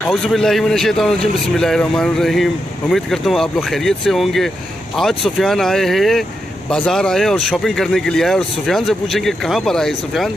हाउसबिल्लिमिनशैतरजीम बसमीम उम्मीद करता हूँ आप लोग खैरियत से होंगे। आज सुफियान आए हैं बाज़ार आए और शॉपिंग करने के लिए आए और सुफियान से पूछेंगे कहाँ पर आए सुफियान?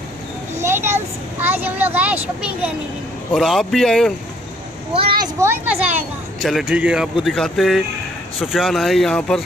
आज हम लोग आए शॉपिंग करने के लिए। और आप भी आए और आज बहुत मज़ा आएगा। चले ठीक है आपको दिखाते हैं। सुफियान आए यहाँ पर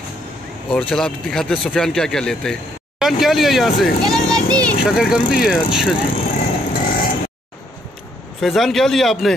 और चला आप दिखाते सुफियान क्या क्या लेते हैं। सुफियान क्या लिया यहाँ से? शकरकंदी है अच्छा जी। फैज़ान क्या लिया आपने?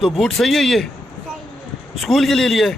तो बूट सही है ये? स्कूल के लिए लिया है?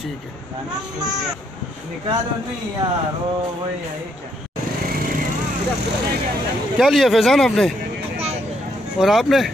ठीक है। निकालो नहीं यार वो वही है क्या क्या लिया फैजान आपने? और आपने?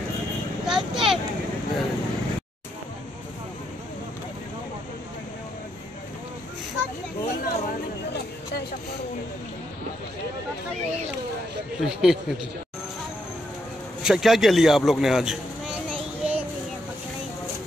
अच्छा क्या क्या लिया आप लोग ने आज?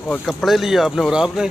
और कपड़े लिए आपने और आपने?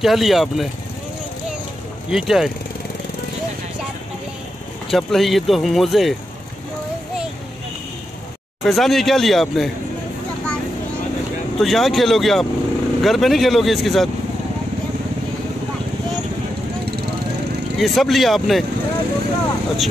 क्या लिया आपने? ये क्या है? चप्पल है, ये तो मोजे। फैजान, ये क्या लिया आपने? तो यहाँ खेलोगे आप? घर पे नहीं खेलोगे इसके साथ? ये सब लिया आपने? अच्छा।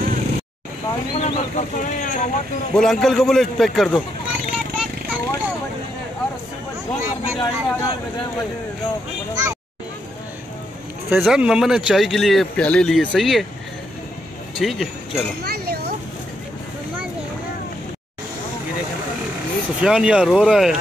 बोलो, अंकल को बोले, पैक कर दो। फैजान, मम्मा ने चाय के लिए प्याले लिए, सही है? ठीक है, चलो। सुफियान यहाँ रो रहा है।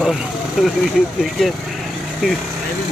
और ये देखिए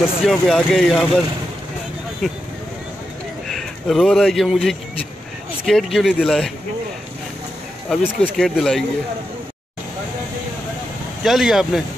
बस्तियों पे आ गए यहाँ पर। रो रहा है कि मुझे स्केट क्यों नहीं दिलाए? अब इसको स्केट दिलाएँगे। क्या लिया आपने?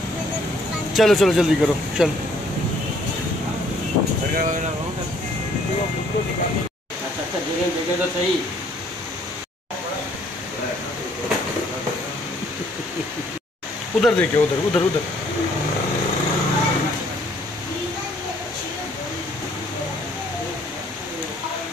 चलो चलो, जल्दी करो, चलो। उधर देखे उधर उधर उधर।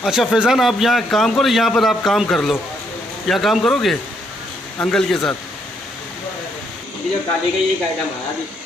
अच्छा फैजान, आप यहाँ काम करो, यहाँ पर आप काम कर लो। यहाँ काम करोगे? अंकल के साथ। ये जो काली का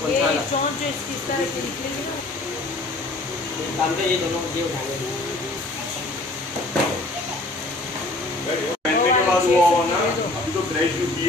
ये कायदा मारा भी कौन सा वाला? काम पे ये दोनों ये उठा पहनने के बाद वो ना अभी तो ग्रेजुएट की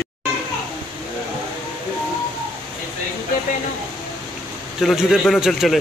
चलो जूते पहनो चल चले।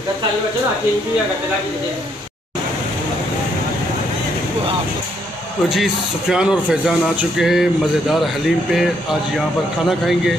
तो जी सुफियान और फैज़ान आ चुके हैं मज़ेदार हलीम पे। आज यहाँ पर खाना खाएँगे।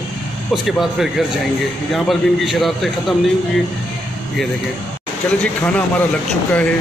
उसके बाद फिर घर जाएँगे। यहाँ पर भी इनकी शरारतें ख़त्म नहीं हुई ये देखें। चलो जी, खाना हमारा लग चुका है।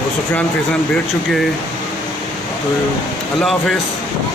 और सुफियान फैसान बैठ चुके हैं। तो अल्लाह हाफिज़।